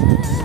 Peace,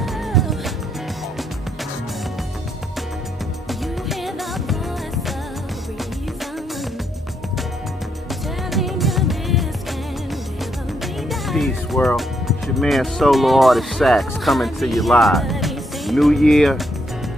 world. It's your man, solo artist Saxx, coming to you live. New year,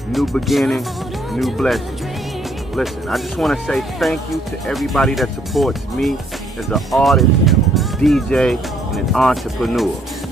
new beginning, new blessings. Listen, I just want to say thank you to everybody that supports me as an artist, DJ, and an entrepreneur.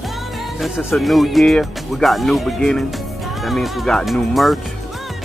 Since it's a new year, we got new beginnings. That means we got new merch,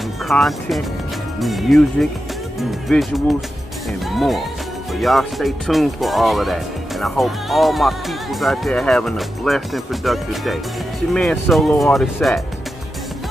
new content, new music, new visuals, and more. So y'all stay tuned for all of that. And I hope all my peoples out there having a blessed and productive day. It's your man, solo artist Saxx.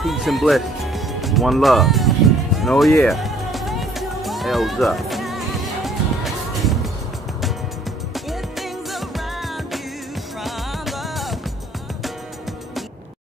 Peace and blessings. One love. And oh yeah. L's up.